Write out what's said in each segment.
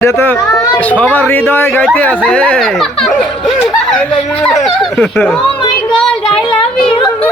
এটা তো সবার হৃদয়ে গাইতে আছে.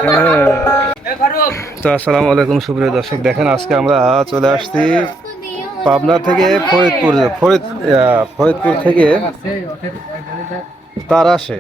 হ্যাঁ। তো আসসালামু আলাইকুম সুপ্রিয় দর্শক দেখেন আজকে আমরা চলে আসছি পাবনা থেকে ফরিদপুর ফরিদ ফরিদপুর থেকে তারাসে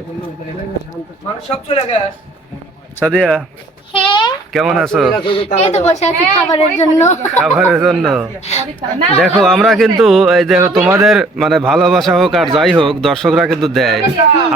সাদিয়া কেমন আছো? খাবারের জন্য। খাবারের জন্য। দেখো আমরা কিন্তু এই দেখো তোমাদের মানে ভালোবাসা হোক আর যাই হোক দর্শকরা কিন্তু দেয়।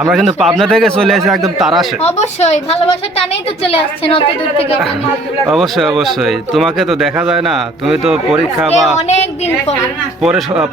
আমরা কিন্তু পাবনা থেকে চলে আসি একদম তারাসে অবশ্যই ভালোবাসার টানেই তো চলে আসছেন অত দূর থেকে অবশ্যই অবশ্যই। তোমাকে তো দেখা যায় না তুমি তো পরীক্ষা বা অনেক দিন পর।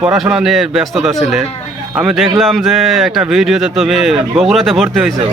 পড়াশোনা নিয়ে ব্যস্ততা ছিলে। আমি দেখলাম যে একটা ভিডিওতে তুমি বগুড়াতে ভর্তি হয়েছো।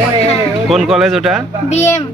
কোন কলেজ ওটা? বিএম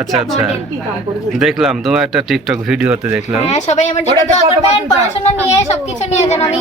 আচ্ছা আচ্ছা। দেখলাম তোমার একটা টিকটক ভিডিওতে দেখলাম। হ্যাঁ সবাই আমার জন্য দোয়া করবেন পড়াশোনা নিয়ে সবকিছু নিয়ে যেন আমি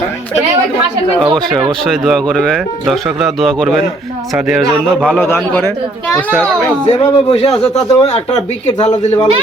অবশ্যই অবশ্যই দোয়া করবে। দর্শকরা দোয়া করবেন সাদিয়ার জন্য। ভালো গান করে। উস্তাদ যেভাবে বসে আছে তাতে একটা বিকেট ঢালা দিলে ভালো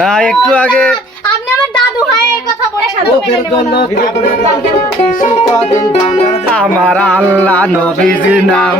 না একটু আগে আপনি আমার দাদু এই কথা বলে ওদের জন্য কিছু কদিন আমার আল্লাহ নবীজির নাম।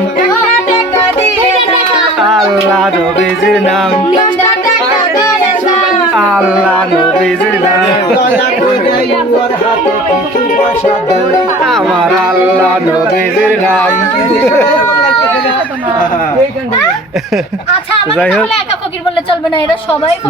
আল্লাহ নবীজির নাম। আল্লাহ নবীজির নাম। আমার আল্লাহ নবীজির নাম। আচ্ছা যাই হোক। বলে একা ফকির বললে চলবে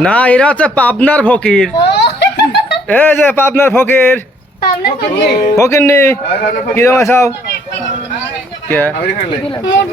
না এরা। হচ্ছে পাবনার ফকির। এই যে পাবনার ফকির। ফকির। নি। কিরম আসাও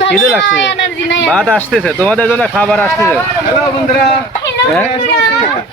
খিদে লাগছে। ভাত আসতেছে তোমাদের জন্য খাবার আসতেছে Hello, হ্যাঁ? বন্ধুরা।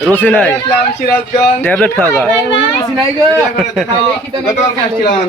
রুচি নাই। ট্যাবলেট খাও গা।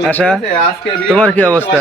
আচ্ছা তোমার কি অবস্থা?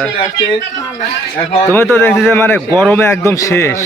তুমি তো দেখছি যে মানে গরমে একদম শেষ।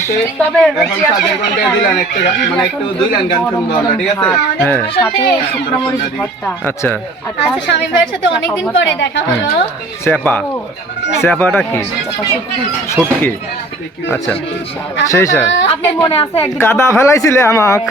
হ্যাঁ আচ্ছা। আচ্ছা শামীম ভাইয়ের সাথে অনেকদিন পরে দেখা হলো। চেপা চেপাটা কি? শুটকি। আচ্ছা। সেই স্যার। আপনার মনে আছে একদিন কাদা ফেলাইছিলে আমাক।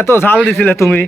এত ঝাল দিছিলে তুমি।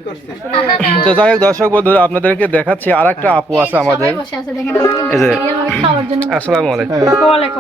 তো যাই হোক দর্শক বন্ধুরা আপনাদেরকে দেখাচ্ছি আর একটা আপু আছে আমাদের। সবাই আছে দেখেন আমরা কিন্তু এই যে। serial খাওয়ার জন্য আসসালামু আলাইকুম।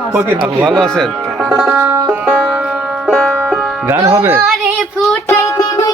আসসালাম। ভালো আছেন? গান হবে? তোমারে ফুটাইতে গো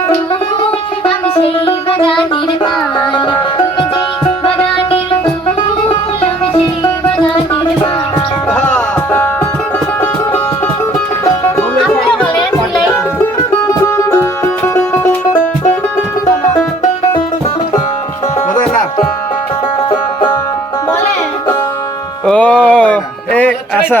আচ্ছা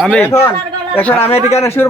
আমি এখন আমি এটি গানের সুর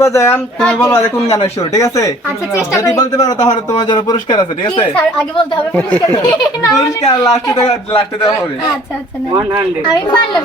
তুমি বলবা যে কোন গানের সুর ঠিক আছে? আচ্ছা যদি বলতে পারো তাহলে তোমার জন্য পুরস্কার আছে ঠিক আছে? স্যার আগে বলতে হবে পুরস্কার কি? না, মানে- লাস্টে লাস্টে দেওয়া হবে। আচ্ছা আচ্ছা আমি পারলাম।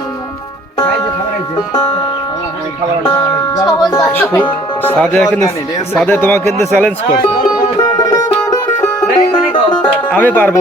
সহজ ভাষায়। সাদে কিন্তু সাদে তোমাকে কিন্তু চ্যালেঞ্জ করছে। আমি পারব।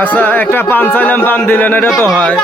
আচ্ছা একটা পান চাইলাম পান দিলেন এটা তো হয়।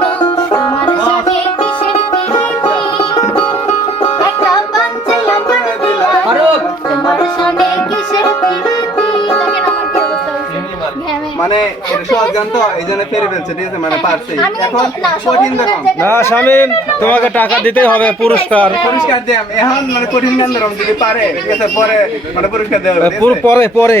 গান তো এই জন্য ফেরে ফেলছে ঠিক আছে মানে পারছে এখন না, কঠিন দেখো না শামিম তোমাকে টাকা দিতে হবে পুরস্কার পুরস্কার দিয়াম এখন মানে কঠিন গান ধরম যদি পারে ঠিক আছে পরে মানে পুরস্কার দেওয়া পুরো? পরে পরে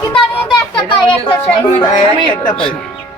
কিন্তু আমি একটা পাই, একটা try করি। একটা পাই।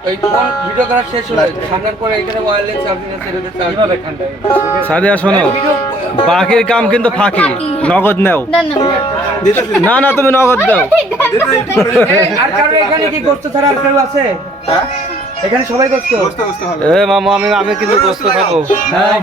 ভিডিও করা শেষ হলো সামনের পরে এখানে ওয়্যারলেস চার্জিং আছে এটা কীভাবে সাদিয়া শোনো বাকির কাম কিন্তু ফাঁকি। নগদ নেও। না, না, তুমি নগদ দাও। আর কারও এখানে কি করতে ছাড়া আর কেউ আছে? হ্যাঁ? এখানে সবাই করছ এ মামা আমি আমি কিন্তু গোস্ত খাব। হ্যাঁ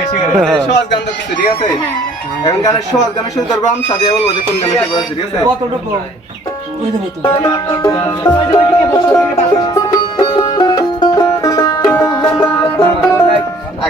বেশি করে। সহজ গান ধরতেছি ঠিক আছে? এখন গানের সহজ গানের শুরু করব আমি সাথে বলব যে কোন গানে শুরু করছি ঠিক আছে? কতটুকু?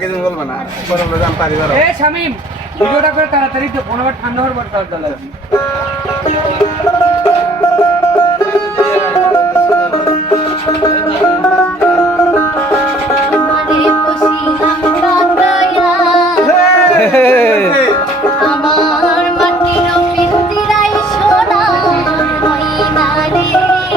আগে তুমি বলব না, পরে আমরা গান পারি এ শামিম, ভিডিওটা করে তাড়াতাড়ি তো, ফোন ঠান্ডা হওয়ার পর তার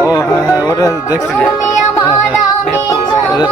ও হ্যাঁ হ্যাঁ ওটা দেখছি।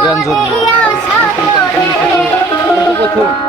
ব্যঞ্জন।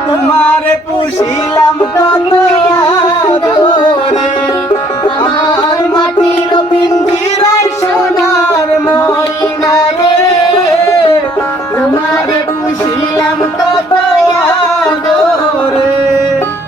তোমারে পুষিলাম আমার মাটির পিঞ্জিরাই সোনার ময়না রে। তোমারে পুষিলাম কত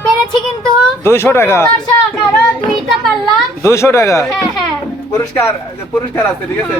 পেরেছি কিন্তু দুইশো টাকা দর্শক আরও দুইটা পারলাম দুইশো টাকা। হ্যাঁ হ্যাঁ। পুরস্কার পুরস্কার আছে ঠিক আছে?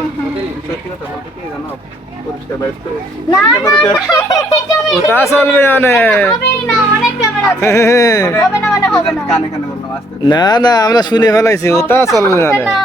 সত্যি কথা বলতে কি জানো? পুরস্কার বাইরে না না এটা ওটা চলবে মানে না। না মানে আমরা শুনে ফেলাইছি ওটা চলবে না হবে না।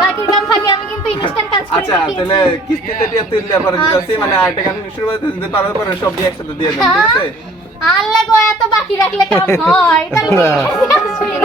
বাকির গান থাকে আমি কিন্তু ইনস্ট্যান্ট কাজ করে আচ্ছা তাহলে কিস্তিতে দিয়ে তুললে পরে মানে আরেকটা গান শুরু করতে দিতে পারো পরে সব দিয়ে একসাথে দিয়ে ঠিক আছে? আল্লাহ গো এত বাকি রাখলে কাম হয়। না।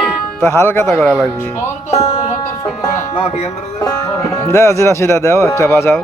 তো হালকা তো করা লাগবে। কি গান ধরো দাও একটা বাজাও।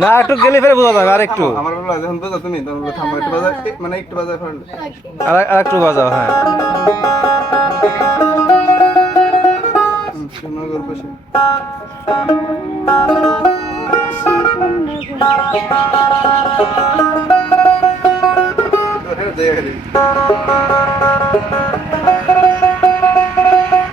না একটু গেলে ফেরে বোঝা যাবে আর একটু আমার বলো যখন বুঝো তুমি? তখন থামো একটু বাজার মানে একটু বাজার আর একটু বাজাও হ্যাঁ। ধরো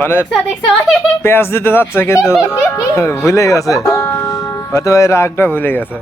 মানে দেখছ? পেঁয়াজ দিতে যাচ্ছে কিন্তু ভুলে গেছে। হয়তো এই রাগটা ভুলে গেছে।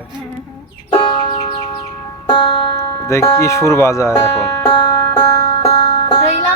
দেখি কি সুর বাজায় এখন।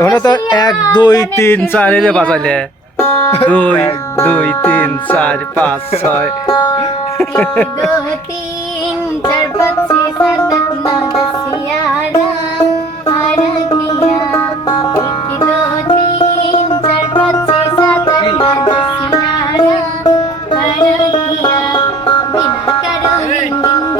ওখানে তো এক দুই তিন চার এলে বাজাইলে। দুই দুই তিন চার পাঁচ ছয়। তিন চার পাঁচ ছয় সাত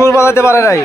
সুর বাজাইতে পারে নাই।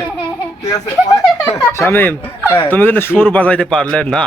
ঠিক আছে। অনেক- শামিম হ্যাঁ। তুমি কিন্তু সুর বাজাইতে পারলে না।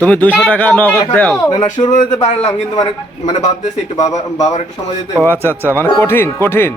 তুমি দুইশো টাকা নগদ দাও। না না শুরু করতে পারলাম কিন্তু মানে মানে ভাবতেছি একটু বাবা বাবার একটু সময় দিতে। ও আচ্ছা আচ্ছা মানে কঠিন কঠিন।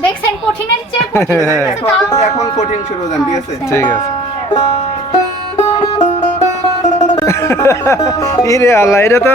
দেখছেন কঠিনের চেয়ে কঠিন এখন কঠিন শুরু যান ঠিক আছে? ঠিক আছে। ইরে আল্লাহ এটা তো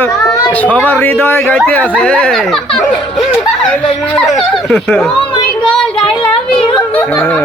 সবার হৃদয়ে গাইতে আছে। Oh my God, I love you. Yeah.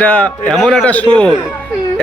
এটা এমন একটা সুর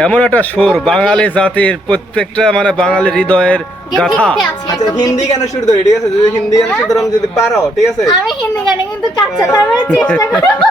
এমন একটা সুর বাঙালি জাতির প্রত্যেকটা মানে বাঙালি হৃদয়ের গাথা। আচ্ছা হিন্দি গানে শুরু করি ঠিক আছে? যদি হিন্দি গানে শুরু করো যদি পারো ঠিক আছে? আমি হিন্দি গানে কিন্তু কাচ্চা তার মানে চেষ্টা করব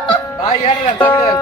আই ইয়ার না চাবি দেন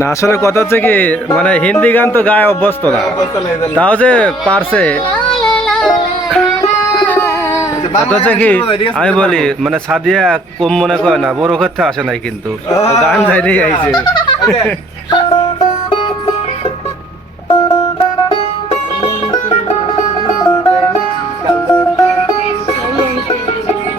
না, আসলে কথা হচ্ছে কি মানে হিন্দি গান তো গায়ে অভ্যস্ত না। তাও যে পারছে। কি, আমি বলি মানে সাদিয়া কম মনে করে না, বড় কথা আসে নাই কিন্তু। গান যাই আইছে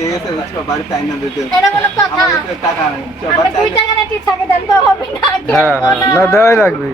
তো হয়ে গেছে সবার টাইম না দিতে। এটা কোনো কথা। আমার টাকা নেই। সবার আমি দুই টাকা না টিপস আগে দেন তো হবে না হ্যাঁ না। না দেওয়াই লাগবে।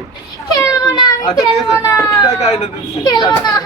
খেলব না আমি আচ্ছা খেলব না। টাকা এনে দিচ্ছি। খেলব না।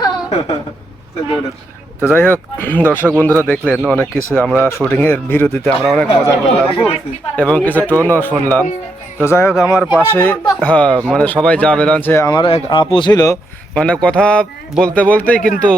তো যাই হোক দর্শক বন্ধুরা দেখলেন অনেক কিছু আমরা শুটিং এর বিরতিতে আমরা অনেক মজা করলাম এবং কিছু টোনও শুনলাম। তো যাই হোক আমার পাশে হ্যাঁ মানে সবাই যা বেরানছে আমার এক আপু ছিল মানে কথা বলতে বলতেই কিন্তু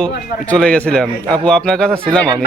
চলে গেছিলাম। আপু আপনার কাছে ছিলাম আমি।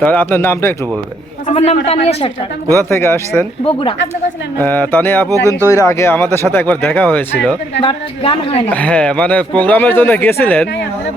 তাহলে আপনার নামটা একটু বলবেন। কোথা থেকে আসছেন? তানিয়া আপু কিন্তু এর আগে আমাদের সাথে একবার দেখা হয়েছিল। হয় না। হ্যাঁ মানে প্রোগ্রামের জন্য গেছিলেন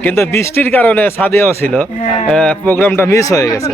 কিন্তু বৃষ্টির কারণে সাদিয়াও ছিল। আহ, প্রোগ্রামটা মিস হয়ে গেছে।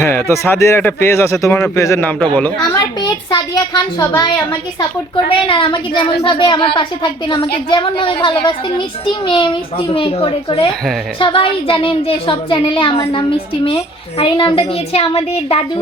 হ্যাঁ তো সাদিয়ার একটা পেজ আছে তোমার পেজের নামটা বলো। আমার পেজ সাদিয়া খান সবাই। আমাকে সাপোর্ট করবেন আর আমাকে যেমন ভাবে আমার পাশে থাকতেন আমাকে যেমন ভাবে ভালোবাসতেন মিষ্টি মেয়ে মিষ্টি মেয়ে করে করে। হ্যাঁ, হ্যাঁ। সবাই জানেন যে সব চ্যানেলে আমার নাম মিষ্টি মেয়ে। আর এই নামটা দিয়েছে আমাদের দাদু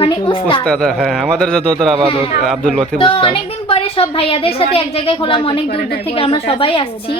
মানে উস্তাদ। হ্যাঁ আমাদের যে দোতরা বাদক আব্দুল লতিফ তো উস্তাদ। অনেকদিন পরে সব ভাইয়াদের সাথে এক জায়গায় হলাম অনেক দূর দূর থেকে আমরা সবাই আসছি।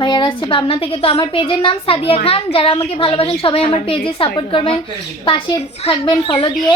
ভাইয়ারা আসছে পাবনা থেকে তো আমার পেজের নাম সাদিয়া খান যারা আমাকে ভালোবাসেন সবাই আমার পেজে সাপোর্ট করবেন পাশে থাকবেন ফলো দিয়ে।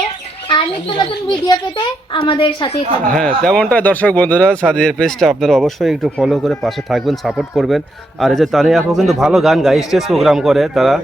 হ্যাঁ তেমনটাই দর্শক বন্ধুরা, সাদিয়ার পেজটা আপনারা অবশ্যই একটু ফলো করে পাশে থাকবেন সাপোর্ট করবেন। আর এই যে তানিয়া কিন্তু ভালো গান গায় স্টেজ প্রোগ্রাম করে তারা।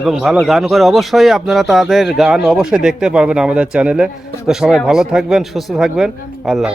এবং ভালো গান করে, অবশ্যই আপনারা তাদের গান অবশ্যই দেখতে পারবেন আমাদের চ্যানেলে তো সবাই ভালো থাকবেন, সুস্থ থাকবেন, আল্লাহ।